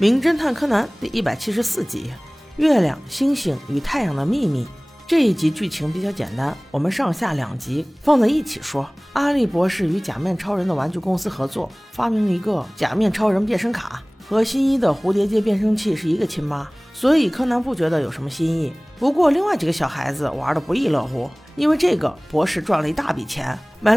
名侦探柯南》第一百七十四集《月亮、星星与太阳的秘密》。这一集剧情比较简单，我们上下两集放在一起说。阿笠博士与假面超人的玩具公司合作，发明了一个假面超人变身卡，和新一的蝴蝶结变声器是一个亲妈，所以柯南不觉得有什么新意。不过另外几个小孩子玩的不亦乐乎，因为这个博士赚了一大笔钱，买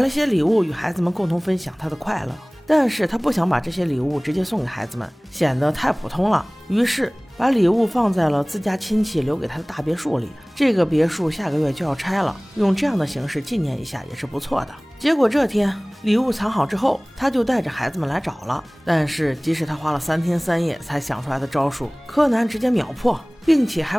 了些礼物与孩子们共同分享他的快乐。但是他不想把这些礼物直接送给孩子们，显得太普通了，于是。把礼物放在了自家亲戚留给他的大别墅里。这个别墅下个月就要拆了，用这样的形式纪念一下也是不错的。结果这天礼物藏好之后，他就带着孩子们来找了。但是即使他花了三天三夜才想出来的招数，柯南直接秒破，并且还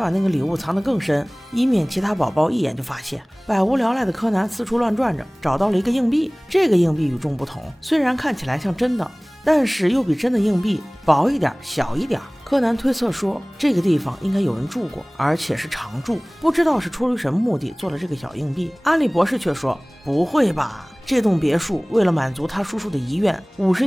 把那个礼物藏得更深，以免其他宝宝一眼就发现。百无聊赖的柯南四处乱转着，找到了一个硬币。这个硬币与众不同，虽然看起来像真的，但是又比真的硬币薄一点、小一点。柯南推测说，这个地方应该有人住过，而且是常住。不知道是出于什么目的做了这个小硬币。安利博士却说：“不会吧，这栋别墅为了满足他叔叔的遗愿，五十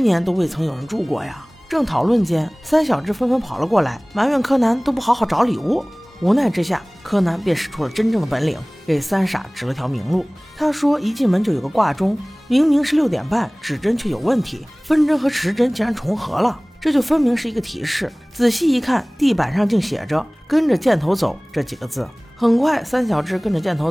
年都未曾有人住过呀！”正讨论间，三小只纷纷跑了过来，埋怨柯南都不好好找礼物。无奈之下，柯南便使出了真正的本领，给三傻指了条明路。他说：“一进门就有个挂钟，明明是六点半，指针却有问题，分针和时针竟然重合了。”这就分明是一个提示。仔细一看，地板上竟写着“跟着箭头走”这几个字。很快，三小只跟着箭头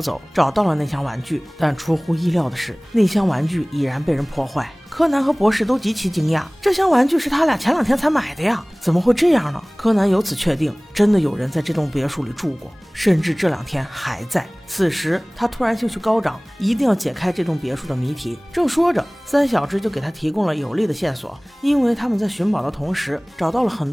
走，找到了那箱玩具。但出乎意料的是，那箱玩具已然被人破坏。柯南和博士都极其惊讶，这箱玩具是他俩前两天才买的呀，怎么会这样呢？柯南由此确定，真的有人在这栋别墅里住过，甚至这两天还在。此时，他突然兴趣高涨，一定要解开这栋别墅的谜题。正说着，三小只就给他提供了有力的线索，因为他们在寻宝的同时，找到了很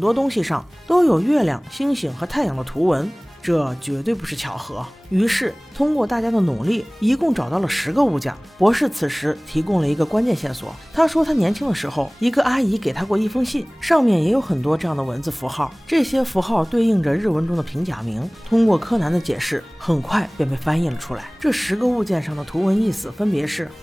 多东西上都有月亮、星星和太阳的图文。这绝对不是巧合。于是，通过大家的努力，一共找到了十个物件。博士此时提供了一个关键线索。他说，他年轻的时候，一个阿姨给他过一封信，上面也有很多这样的文字符号。这些符号对应着日文中的平假名。通过柯南的解释，很快便被翻译了出来。这十个物件上的图文意思分别是：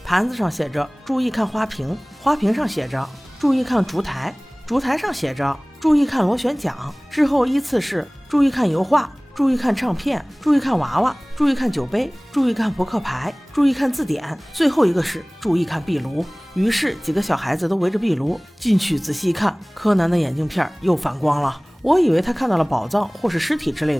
盘子上写着“注意看花瓶”，花瓶上写着“注意看烛台”，烛台上写着“注意看螺旋桨”。之后依次是“注意看油画”。注意看唱片，注意看娃娃，注意看酒杯，注意看扑克牌，注意看字典，最后一个是注意看壁炉。于是几个小孩子都围着壁炉进去仔细一看，柯南的眼镜片又反光了。我以为他看到了宝藏或是尸体之类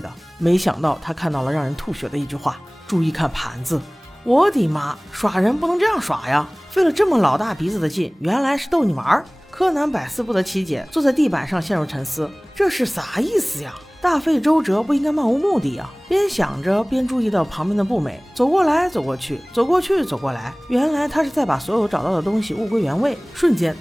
的，没想到他看到了让人吐血的一句话：注意看盘子。我的妈，耍人不能这样耍呀！费了这么老大鼻子的劲，原来是逗你玩儿。柯南百思不得其解，坐在地板上陷入沉思，这是啥意思呀？大费周折不应该漫无目的呀！边想着边注意到旁边的步美走过来走过去，走过去走过来，原来他是在把所有找到的东西物归原位。瞬间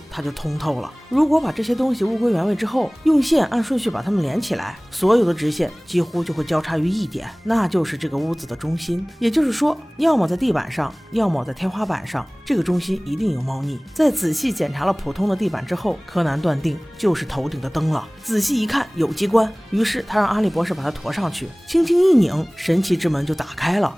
他就通透了。如果把这些东西物归原位之后，用线按顺序把它们连起来，所有的直线几乎就会交叉于一点，那就是这个屋子的中心。也就是说，要么在地板上，要么在天花板上，这个中心一定有猫腻。在仔细检查了普通的地板之后，柯南断定就是头顶的灯了。仔细一看，有机关，于是他让阿笠博士把它驮上去，轻轻一一拧，神奇之门就打开了。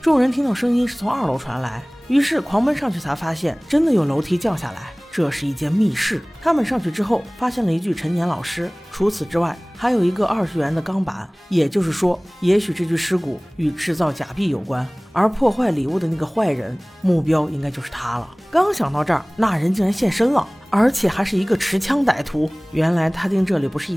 众人听到声音是从二楼传来，于是狂奔上去，才发现真的有楼梯降下来。这是一间密室，他们上去之后发现了一具陈年老尸，除此之外还有一个二十元的钢板，也就是说，也许这具尸骨与制造假币有关，而破坏礼物的那个坏人目标应该就是他了。刚想到这儿，那人竟然现身了。而且还是一个持枪歹徒。原来他盯这里不是一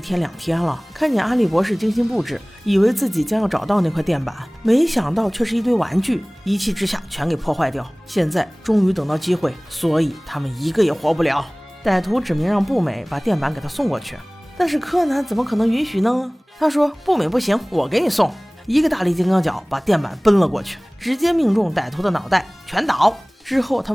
天两天了。看见阿笠博士精心布置，以为自己将要找到那块垫板，没想到却是一堆玩具。一气之下全给破坏掉。现在终于等到机会，所以他们一个也活不了。歹徒指明让步美把电板给他送过去，但是柯南怎么可能允许呢？他说：“步美不行，我给你送。”一个大力金刚脚把电板奔了过去，直接命中歹徒的脑袋，全倒。之后他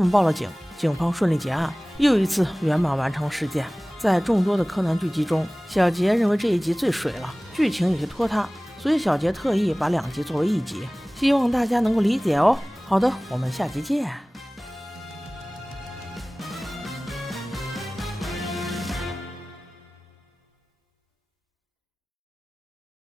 们报了警，警方顺利结案。又一次圆满完成了事件。在众多的柯南剧集中，小杰认为这一集最水了，剧情有些拖沓，所以小杰特意把两集作为一集，希望大家能够理解哦。好的，我们下集见。